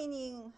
evening.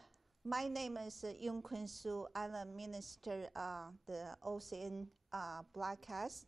My name is Yongqin Su. I'm a minister uh, the OCN uh, broadcast.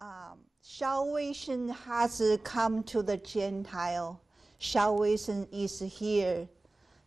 Um, salvation has come to the Gentile. Salvation is here.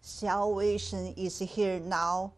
Salvation is here now.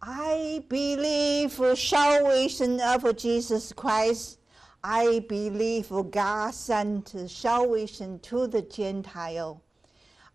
I believe salvation of Jesus Christ. I believe God sent salvation to the Gentile.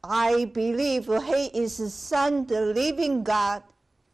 I believe He is the Son, the living God,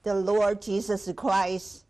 the Lord Jesus Christ.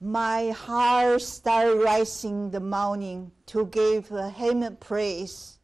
My heart started rising the morning to give Him praise,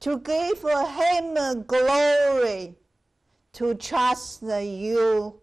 to give Him glory, to trust you,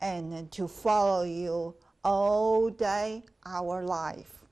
and to follow you all day our life.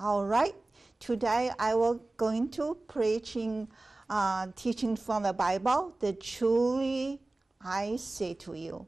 All right, today I will going to preaching uh, teaching from the Bible, the truly I say to you,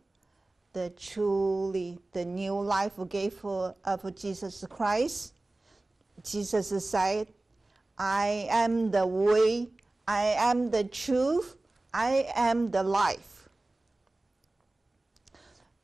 the truly the new life gift of Jesus Christ. Jesus said, I am the way, I am the truth, I am the life.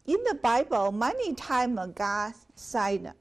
In the Bible, many times God said,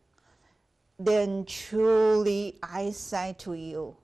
Then truly I say to you,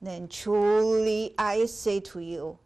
then truly I say to you,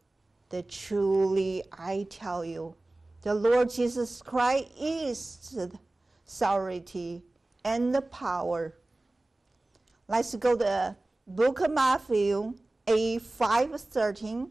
the truly I tell you, the Lord Jesus Christ is the authority and the power. Let's go to the book of Matthew A five thirteen.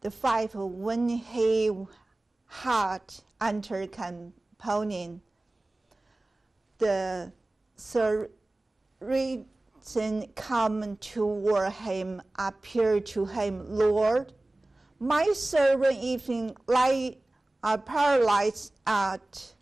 The five when he had entered Capernaum, the third reason come toward him, appear to him, Lord, my servant even lie uh, paralyzed at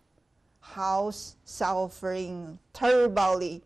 house, suffering terribly.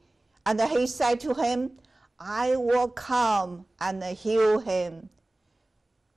And he said to him, I will come and heal him.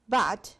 But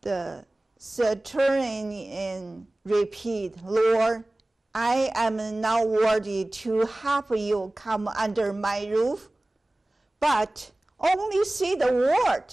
the centurion repeat, Lord, I am not worthy to have you come under my roof, but only say the word,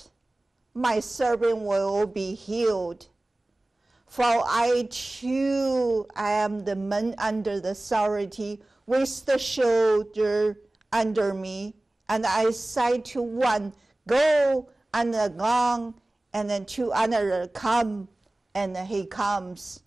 my servant will be healed. For I too am the man under the authority with the shoulder under me, and I say to one, Go, and gone, and then to another, Come, and he comes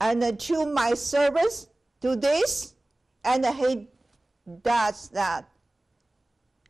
and to my servants do this, and he does that.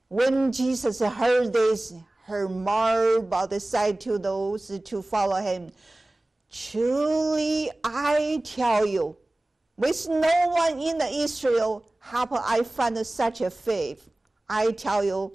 When Jesus heard this, he marveled said to those to follow him, Truly I tell you, with no one in Israel have I found such a faith. I tell you,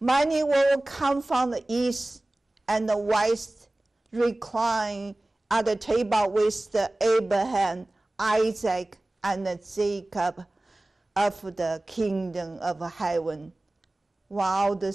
many will come from the east and the west, recline at the table with the Abraham, Isaac, and Jacob of the kingdom of heaven. While the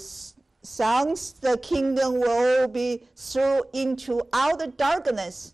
sons, the kingdom will be thrown into outer darkness.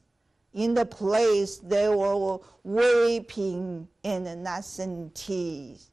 In the place they were weeping and gnashing teeth.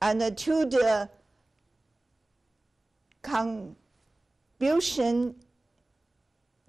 And to the confusion,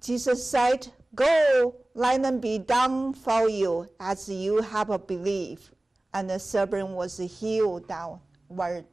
Jesus said, Go, let them be done for you as you have believed. And the servant was healed that, word,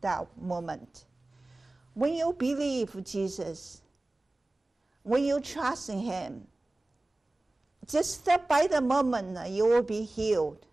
that moment. When you believe Jesus, when you trust in Him, just step by the moment you will be healed.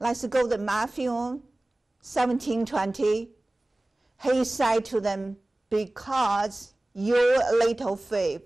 Let's go to Matthew 17 20. He said to them, Because your little faith.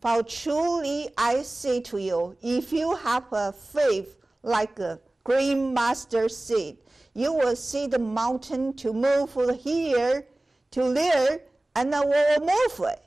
For truly I say to you, if you have a faith like a green mustard seed, you will see the mountain to move here to there, and will move it,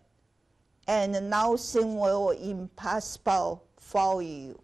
and nothing will impossible for you.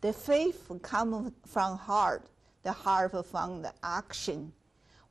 The faith comes from heart, the heart from the action.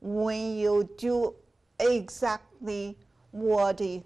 When you do exactly what the,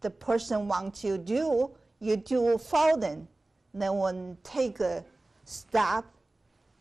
the person wants you to do, you do for them. Then when take a step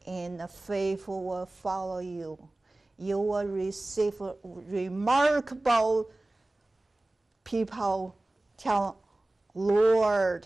and the faithful will follow you. You will receive remarkable people tell, Lord,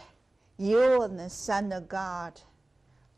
you are the Son of God.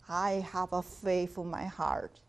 I have a faith in my heart.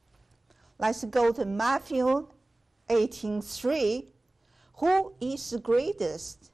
Let's go to Matthew 18:3. Who is the greatest?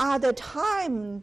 At the time,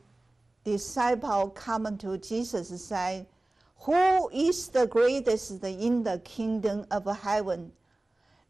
disciple come to Jesus and say, Who is the greatest in the kingdom of heaven?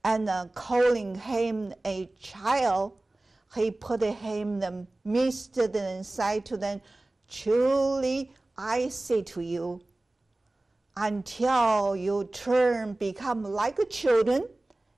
And uh, calling him a child, he put him the midst and said to them, Truly I say to you, until you turn become like children,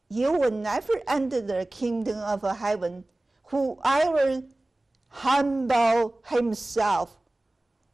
you will never enter the kingdom of heaven. Whoever humble himself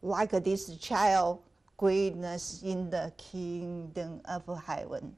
like this child, greatness in the kingdom of heaven.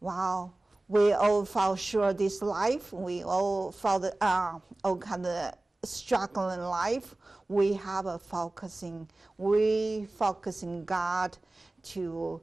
Wow, we all fall short this life. We all fall the, uh, all kind of struggling life. We have a focusing. We focusing God to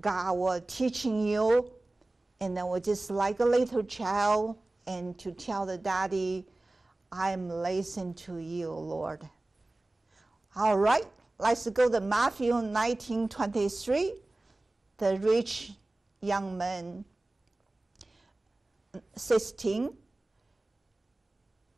God will teaching you, and then we just like a little child, and to tell the daddy, I'm listening to you, Lord. All right, let's go to Matthew 19:23. The rich young man 16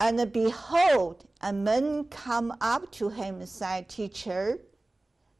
and behold a man come up to him and said teacher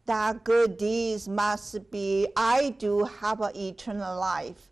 that good deeds must be i do have eternal life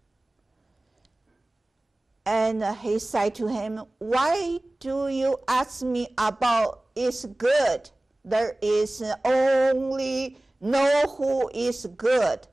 and he said to him, Why do you ask me about is good? There is only know who is good.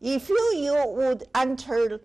If you, you would enter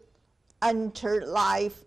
enter life,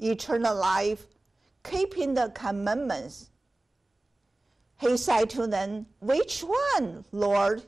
eternal life, keeping the commandments. He said to them, Which one, Lord?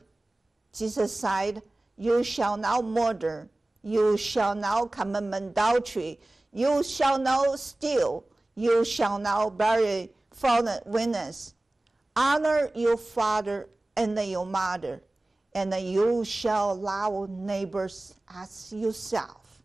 Jesus said, You shall not murder, you shall not commit adultery, you shall not steal. You shall not bury false witness. Honor your father and your mother, and you shall love neighbors as yourself.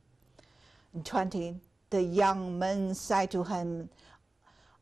20. The young man said to him,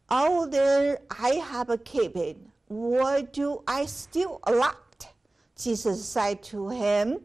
All that I have kept. What do I still lack? Jesus said to him,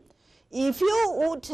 If you would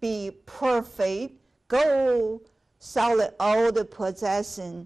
be perfect, go sell all the possession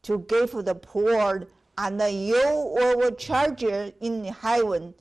to give the poor, and you will treasure in heaven,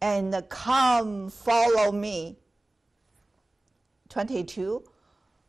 and come follow me. 22.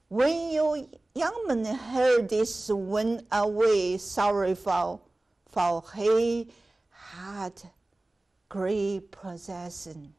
When your young man heard this, went away sorrowful, for he had great possession.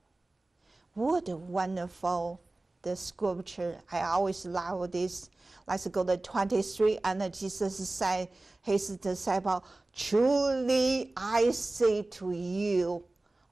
What wonderful the scripture. I always love this Let's go to 23. And Jesus said, his disciple, Truly I say to you,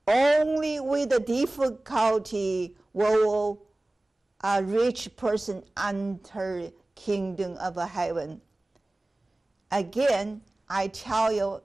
only with the difficulty will a rich person enter kingdom of heaven. Again, I tell you,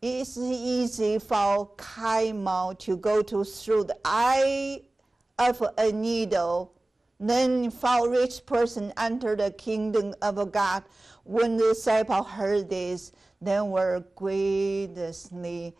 it's easy for camel to go to through the eye of a needle then for rich person enter the kingdom of God. When the disciples heard this, they were greatly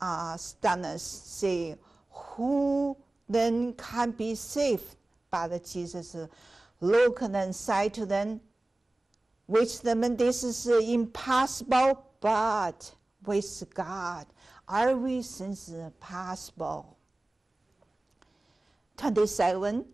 uh, saying, Who then can be saved? But Jesus looked and said to them, Which them this is impossible, but with God are we things possible. 27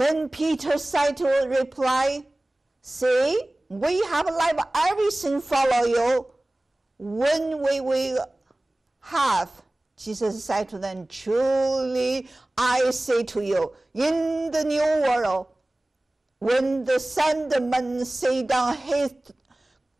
then Peter said to reply, See, we have left everything follow you. When we will have, Jesus said to them, Truly I say to you, in the new world, when the Sandman sit on his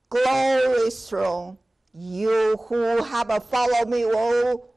glorious throne, you who have followed me will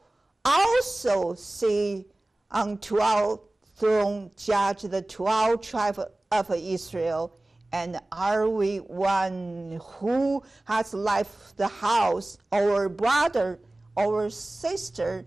also see unto our throne judge the 12 tribes of Israel? And are we one who has left the house, our brother, our sister,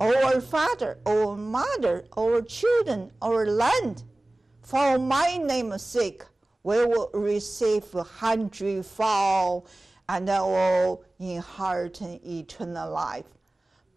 our father, our mother, our children, our land. For my name's sake, we will receive a hundredfold and will inherit eternal life.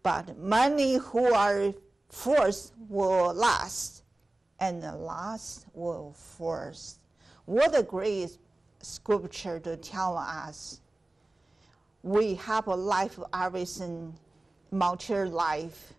But many who are first will last, and the last will first. What a great scripture to tell us. We have a life of everything, mature life.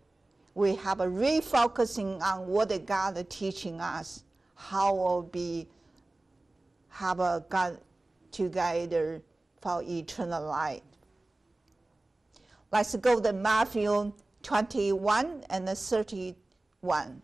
We have a refocusing on what God is teaching us, how will be have a God together for eternal life. Let's go to Matthew 21 and 31.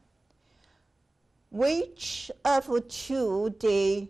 Which of two did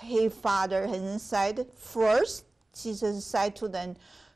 his father said, First, Jesus said to them,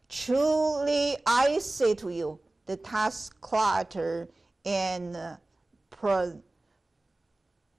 Truly I say to you, the tax collector and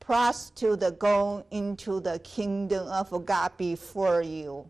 prostitute go into the kingdom of God before you.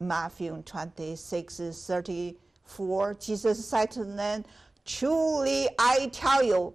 Matthew 26, 34, Jesus said to them, Truly I tell you,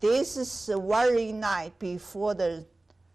this is the very night before the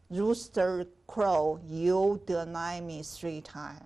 rooster crow, you deny me three times.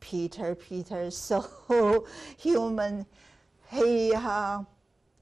Peter, Peter, so human. He, uh,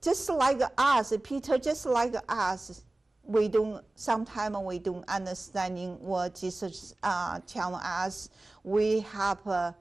just like us, Peter, just like us, we don't, sometimes we don't understanding what Jesus uh, tell us. We have uh,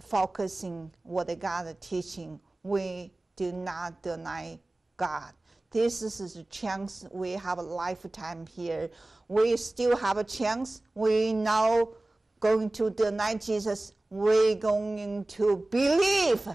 focusing what God is teaching. We do not deny God. This is a chance we have a lifetime here. We still have a chance. We now going to deny Jesus. We're going to believe.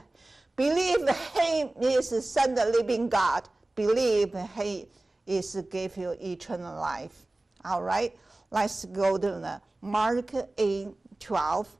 Believe He is the Son the living God. Believe He is give you eternal life. All right, let's go to the Mark 8 12.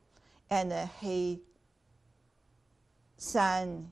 And He sang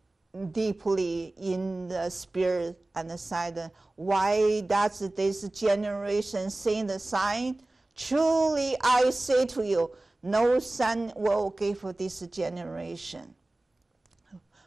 deeply in the spirit and the said, Why does this generation see the sign? Truly I say to you, no son will give this generation.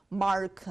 Mark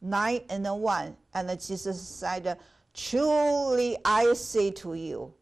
9 and 1. And Jesus said, Truly I say to you,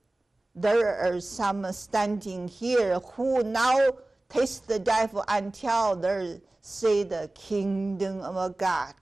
there are some standing here who now taste the death until they see the kingdom of God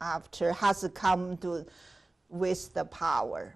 after has come to with the power.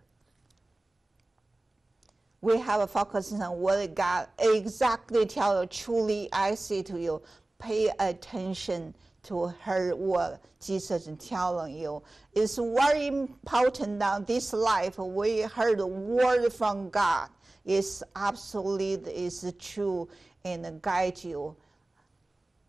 We have a focus on what God exactly tell you. Truly, I say to you, pay attention to her what Jesus is telling you. It's very important that this life we heard the word from God. It's absolutely is true and guide you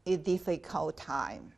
a difficult time.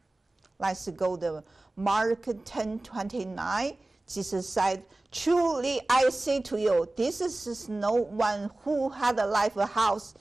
Let's go to Mark 10 29. Jesus said, Truly I say to you, this is no one who had a life of house,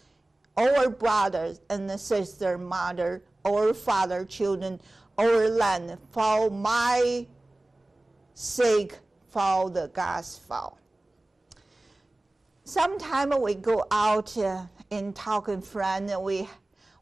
or brothers and sister, mother, or father, children, or land for my sake, for the gospel. Sometimes we go out uh, uh, talking friend, we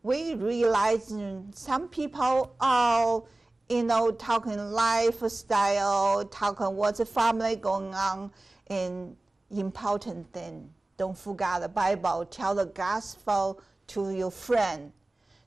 we realize some people are, you know, talking lifestyle, talking what's family going on, and important thing. Don't forget the Bible. Tell the gospel to your friend,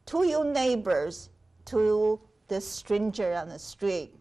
to your neighbors, to the stranger on the street.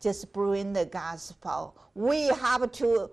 Just bring the gospel. We have to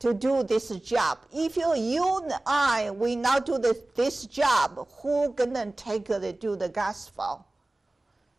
to do this job. If you, you and I, we not do the, this job, who gonna take the do the gospel?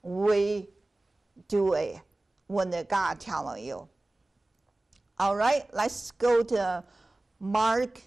We do it when the God telling you. All right, let's go to Mark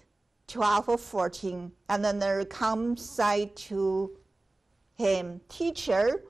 12 14. And then there comes side to him, Teacher,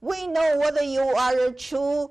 we know whether you are true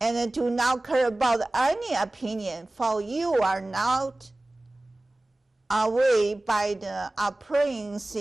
and do not care about any opinion, for you are not away by the appearance,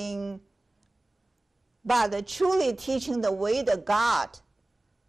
but truly teaching the way of God.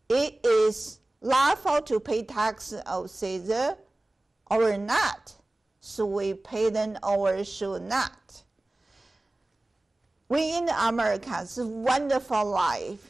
It is lawful to pay tax of Caesar or not. So we pay them or should not. We in America, it's wonderful life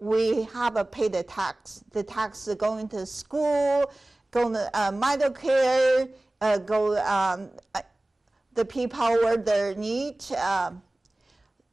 we have to pay the tax. The tax going to school, going to uh, medical care, uh, go um, uh, the people where they need. Um,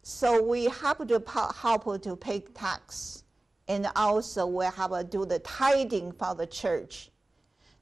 so we have to help to pay tax, and also we have to do the tithing for the church.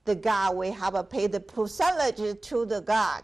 The God we have to pay the percentage to the God.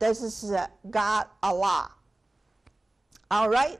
This is God Allah. All right.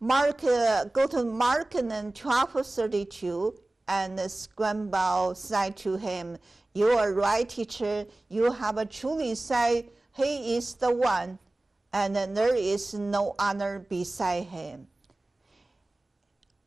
Mark, uh, go to Mark and then 1232 and Scramble said to him, You are right, teacher. You have truly said he is the one, and there is no other beside him.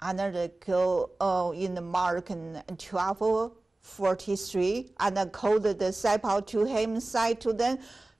Another go uh, in the Mark 12 43, and called the disciple to him, said to them,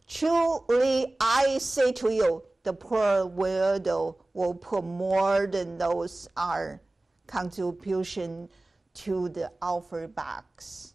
Truly I say to you, the poor widow will put more than those are contribution to the offer box.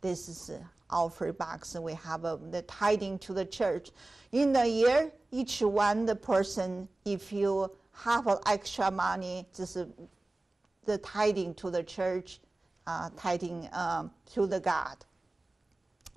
This is offer box. We have uh, the tithing to the church. In the year, each one the person, if you have extra money, just the tithing to the church, uh, tithing um, to the God.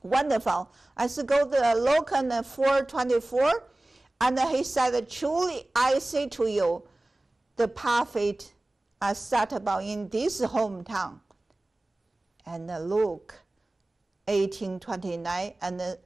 Wonderful. Let's go to Luke 424. And he said, Truly I say to you, the prophet are set about in this hometown. And Luke 18:29, and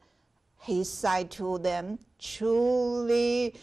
he said to them, Truly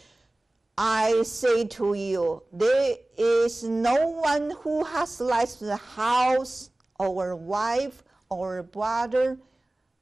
I say to you, there is no one who has left the house or wife or brother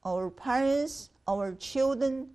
or parents or children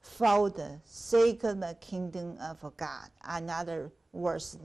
for the sake of the kingdom of God. Another words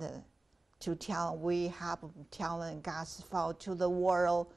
to tell we have telling gospel to the world,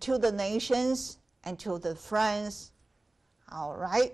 to the nations, and to the friends. All right.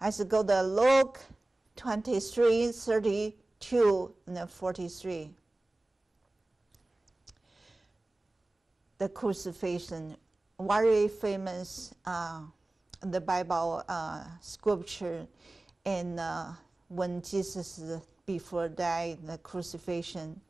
Let's go to Luke 23, 32, and 43. The crucifixion, very famous uh, the Bible uh, scripture, and uh, when Jesus before died, the crucifixion.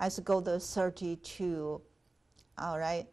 Let's go to 32. All right.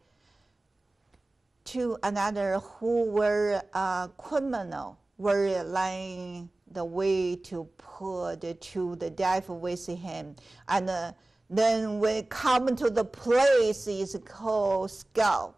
To another who were a criminal were lying the way to put to the death with him. And uh, then we come to the place is called skull.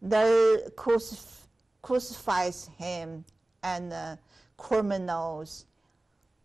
They crucif- crucifies him and the criminals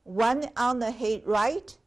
one on the his right,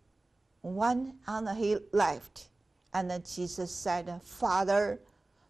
one on the his left. And Jesus said, Father,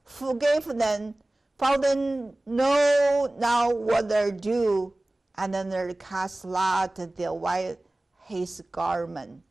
forgive them, for they know now what they do. And then they cast lot their white his garment.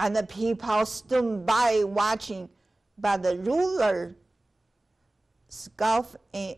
And the people stood by watching, but the ruler scoffed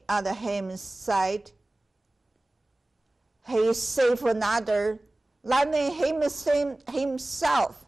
at him, said, He saved another letting him say himself,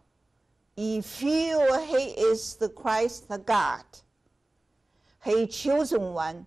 if you, he is the Christ, the God, he chosen one,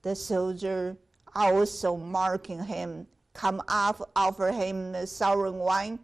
the soldier also marking him, come up, offer him sour wine,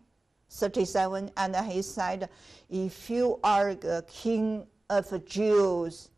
37, and he said, if you are the king of Jews,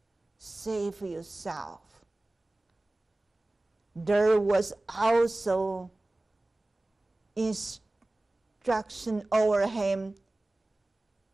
save yourself. There was also instruction over him.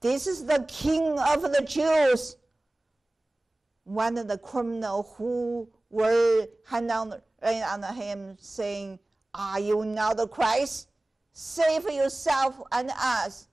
This is the king of the Jews. One of the criminals who were hanging on, on him saying, Are you not the Christ? Save yourself and us.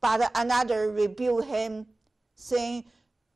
But another rebuked him, saying,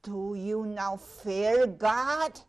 Do you now fear God?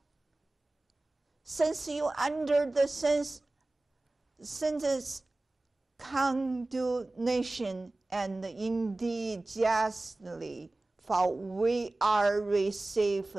Since you under the sense, sentence condemnation and indeed justly, for we are received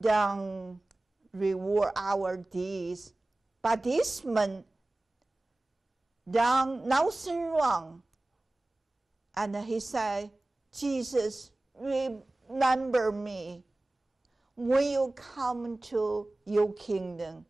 down reward our deeds. But this man done nothing wrong. And he said, Jesus, remember me when you come to your kingdom.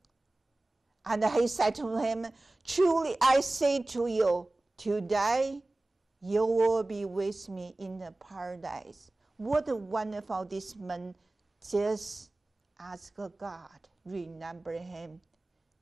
And he said to him, Truly I say to you, today you will be with me in the paradise. What a wonderful this man just ask God, remember him.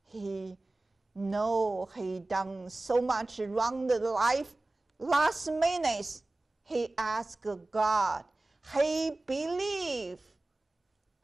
He know he done so much wrong in life. Last minute, he asked God. He believe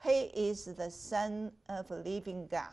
he is the son of living God.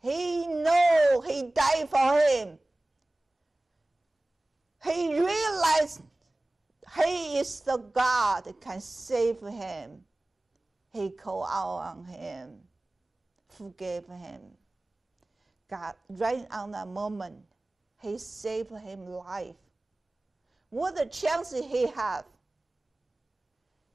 He know he died for him. He realized he is the God that can save him. He called out on him, forgave him. God, right on that moment, he saved him life. What a chance he have.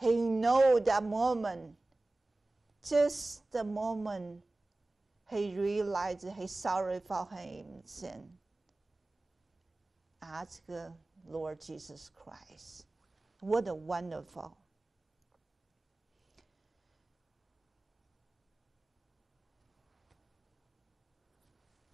He know that moment, just the moment he realized he's sorry for him sin. Ask Lord Jesus Christ. What a wonderful.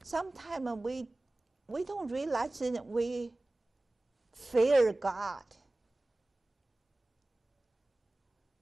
Sometimes we we don't realize that we fear God.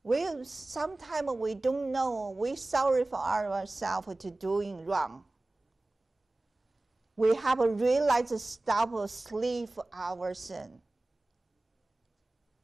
We sometimes we don't know. We sorry for ourselves to doing wrong. We have realized to stop sleep our sin.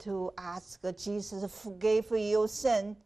To ask Jesus forgive your sin.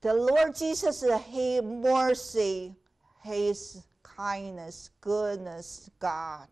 The Lord Jesus, His mercy, His kindness, goodness, God.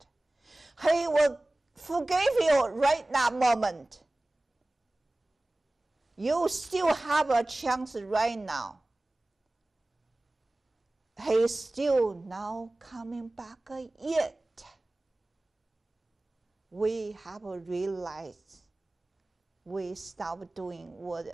He will forgive you right that moment you still have a chance right now. He's still now coming back yet. We have realized we stopped doing what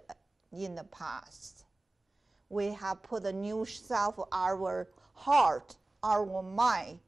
in the past. We have put a new self, our heart, our mind.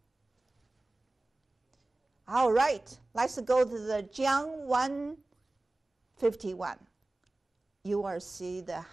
All right, let's go to the John 1 51 you will see the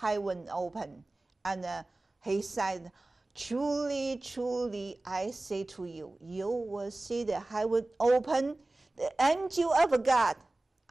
heaven open. And uh, he said, Truly, truly, I say to you, you will see the heaven open, the angel of God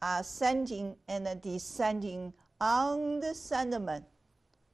ascending and descending on the sandman.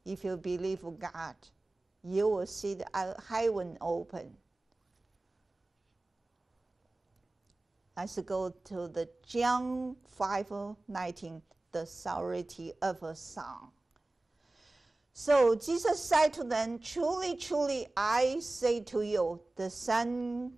If you believe God, you will see the uh, heaven open. Let's go to the John 5 19 the authority of a son. So Jesus said to them, Truly, truly, I say to you, the Son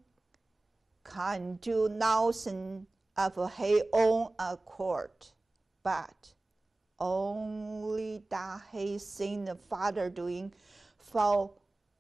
can do nothing of his own accord, but only that he seen the Father doing. For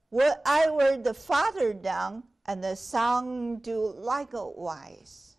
whatever the Father done, and the Son do likewise.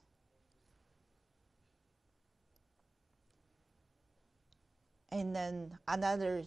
And then another,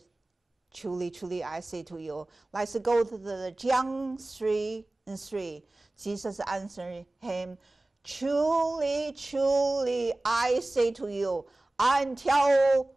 truly, truly, I say to you, let's go to the John 3 and 3. Jesus answered him, Truly, truly, I say to you, until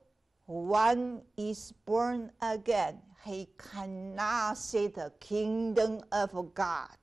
one is born again, he cannot see the kingdom of God.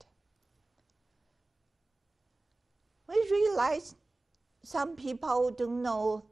We realize some people don't know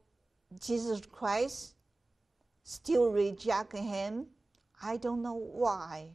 Jesus Christ still reject him. I don't know why.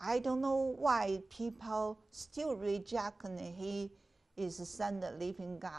I don't know why people still reject him. He is the Son of living God.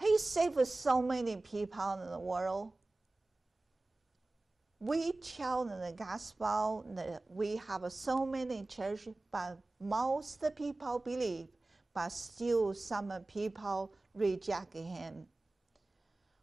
He saved so many people in the world. We tell the gospel that we have so many churches, but most people believe, but still some people reject him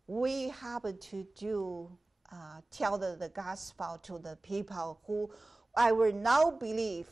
we have to do uh, tell the, the gospel to the people who I will now believe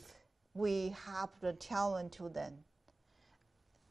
we have the talent to them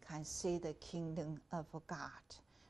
can see the kingdom of God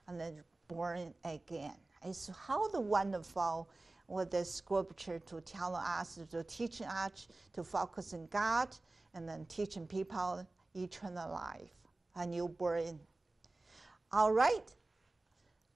and then born again. It's how the wonderful with the scripture to tell us, to teach us to focus on God and then teaching people eternal life, a new birth. All right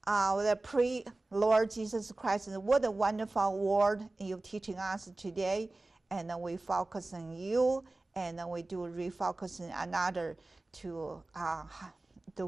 uh, the pre Lord Jesus Christ. What a wonderful word you're teaching us today. And then we focus on you, and then we do refocus on another to uh,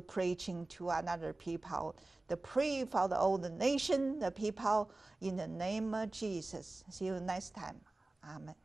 preaching to another people. The pre for the old nation, the people, in the name of Jesus. See you next time. Amen.